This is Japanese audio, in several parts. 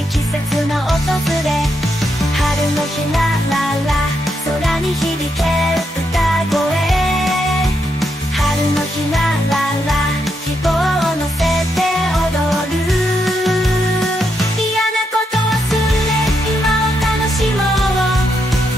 い季節の訪れ。春の日ならら空に響ける歌声。春の日ならら希望を乗せて踊る。嫌なこと忘れ今を楽しもう。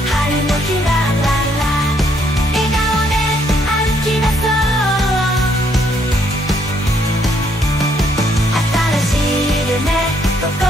春の日ならら笑顔で歩き出そう。新しい夢ここ